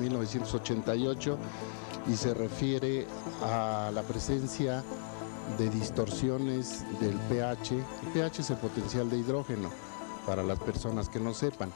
1988 y se refiere a la presencia de distorsiones del pH. El pH es el potencial de hidrógeno para las personas que no sepan.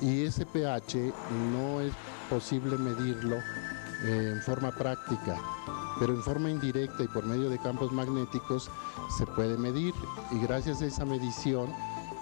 Y ese pH no es posible medirlo eh, en forma práctica, pero en forma indirecta y por medio de campos magnéticos se puede medir y gracias a esa medición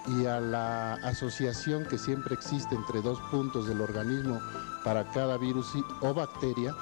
y a la asociación que siempre existe entre dos puntos del organismo para cada virus o bacteria,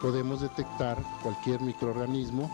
podemos detectar cualquier microorganismo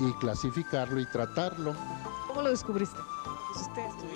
y clasificarlo y tratarlo. ¿Cómo lo descubriste? Pues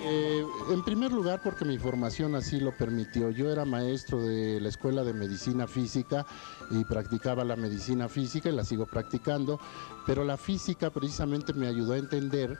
eh, en primer lugar porque mi formación así lo permitió. Yo era maestro de la Escuela de Medicina Física y practicaba la medicina física y la sigo practicando, pero la física precisamente me ayudó a entender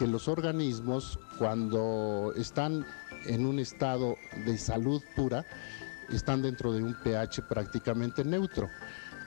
que los organismos cuando están en un estado de salud pura, están dentro de un pH prácticamente neutro.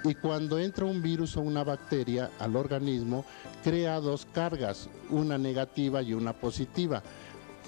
Y cuando entra un virus o una bacteria al organismo, crea dos cargas, una negativa y una positiva,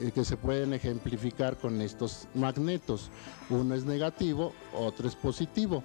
eh, que se pueden ejemplificar con estos magnetos. Uno es negativo, otro es positivo.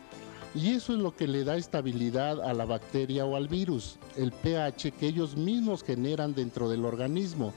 Y eso es lo que le da estabilidad a la bacteria o al virus, el pH que ellos mismos generan dentro del organismo.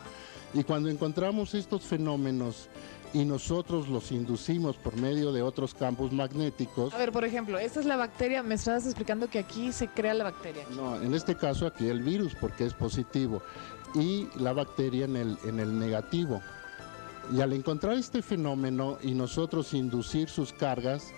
Y cuando encontramos estos fenómenos y nosotros los inducimos por medio de otros campos magnéticos. A ver, por ejemplo, esta es la bacteria, me estabas explicando que aquí se crea la bacteria. No, en este caso aquí el virus porque es positivo y la bacteria en el, en el negativo. Y al encontrar este fenómeno y nosotros inducir sus cargas,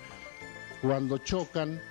cuando chocan,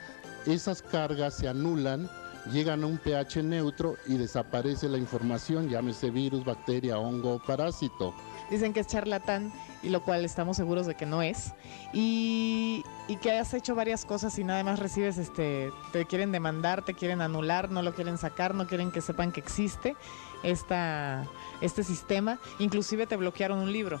esas cargas se anulan, llegan a un pH neutro y desaparece la información, llámese virus, bacteria, hongo parásito. Dicen que es charlatán y lo cual estamos seguros de que no es. Y, que has hecho varias cosas y nada más recibes, este, te quieren demandar, te quieren anular, no lo quieren sacar, no quieren que sepan que existe esta, este sistema. Inclusive te bloquearon un libro.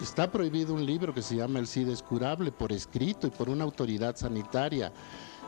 Está prohibido un libro que se llama El SIDA es curable por escrito y por una autoridad sanitaria.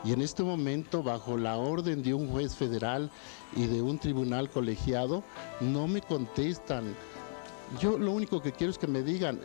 Y en este momento, bajo la orden de un juez federal y de un tribunal colegiado, no me contestan. Yo lo único que quiero es que me digan,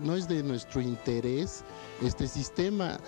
no es de nuestro interés este sistema.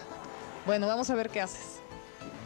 Bueno, vamos a ver qué haces.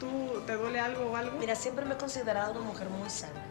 ¿Tú te duele algo o algo? Mira, siempre me he considerado una mujer muy sana.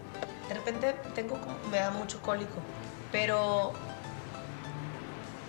De repente tengo, me da mucho cólico, pero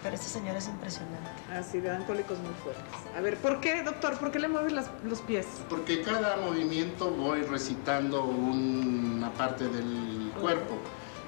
pero este señor es impresionante. Ah, sí, le dan cólicos muy fuertes. A ver, ¿por qué, doctor? ¿Por qué le mueves los pies? Porque cada movimiento voy recitando una parte del cuerpo.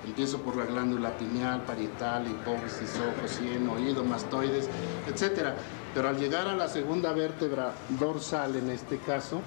Empiezo por la glándula pineal, parietal, hipófisis, ojos, sien, oído, mastoides, etc. Pero al llegar a la segunda vértebra dorsal, en este caso,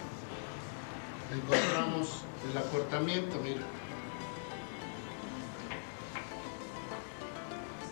encontramos el acortamiento, mira.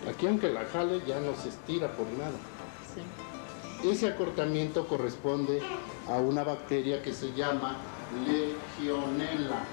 Aquí aunque la jale ya no se estira por nada. Ese acortamiento corresponde a una bacteria que se llama Legionella.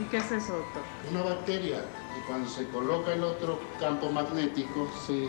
¿Y qué es eso, doctor? Una bacteria y cuando se coloca el otro campo magnético se,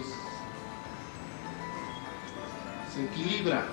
se equilibra.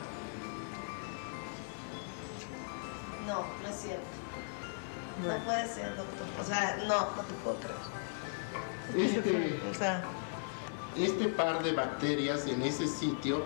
No, no es cierto. No puede ser, doctor. O sea, no, no te puedo creer. Este, este par de bacterias en ese sitio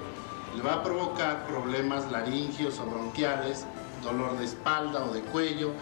le va a provocar problemas laringios o bronquiales, dolor de espalda o de cuello,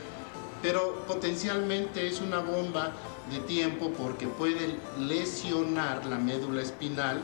pero potencialmente es una bomba de tiempo porque puede lesionar la médula espinal.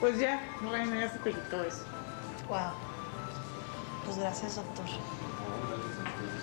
Pues ya, Reina, ya se te quitó eso. Wow. Pues gracias, doctor. Gracias.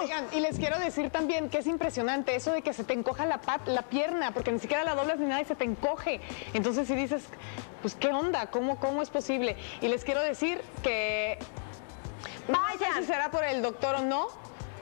Oigan, y les quiero decir también que es impresionante eso de que se te encoja la, pat, la pierna, porque ni siquiera la doblas ni nada y se te encoge. Entonces si dices, pues qué onda, ¿cómo, cómo es posible? Y les quiero decir que no sé si será por el doctor o no,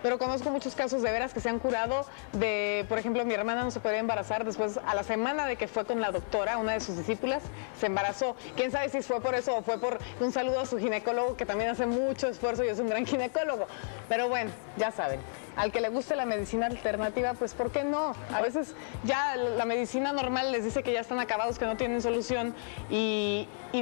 pero conozco muchos casos de veras que se han curado de, por ejemplo, mi hermana no se podía embarazar después, a la semana de que fue con la doctora, una de sus discípulas, se embarazó. Quién sabe si fue por eso o fue por un saludo a su ginecólogo, que también hace mucho esfuerzo y es un gran ginecólogo. Pero bueno, ya saben al que le guste la medicina alternativa, pues ¿por qué no? A veces ya la medicina normal les dice que ya están acabados, que no tienen solución y, y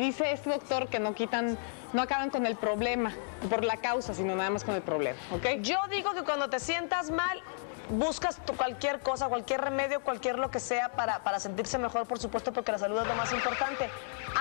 dice este doctor que no quitan no acaban con el problema por la causa, sino nada más con el problema, ¿ok? Yo digo que cuando te sientas mal, buscas tu- cualquier cosa, cualquier remedio, cualquier lo que sea para, para sentirse mejor, por supuesto, porque la salud es lo más importante.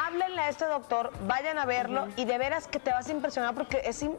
Háblenle a este doctor, vayan a verlo y de veras que te vas a impresionar porque es, eh,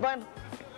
bueno,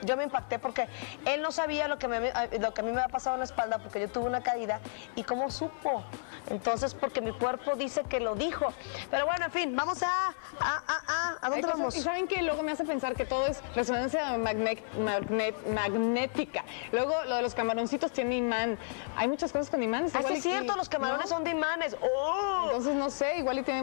yo me impacté porque él no sabía lo que, me, eh, lo que a mí me había pasado en la espalda porque yo tuve una caída y cómo supo. Entonces, porque mi cuerpo dice que lo dijo. Pero bueno, en fin, vamos a... ¿A, a, a, ¿a Hay dónde vamos? Y saben que luego me hace pensar que todo es resonancia magnética. Luego lo de los camaroncitos tiene imán. Hay muchas cosas con imanes. Ah, sí es cierto, los camarones ¿no? son de imanes. ¡Oh! Entonces no sé, igual y tiene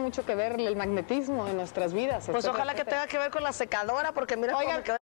mucho que ver el magnetismo en nuestras vidas. Pues etcétera, ojalá que tenga que ver con la secadora, porque mira cómo Oigan, me quedó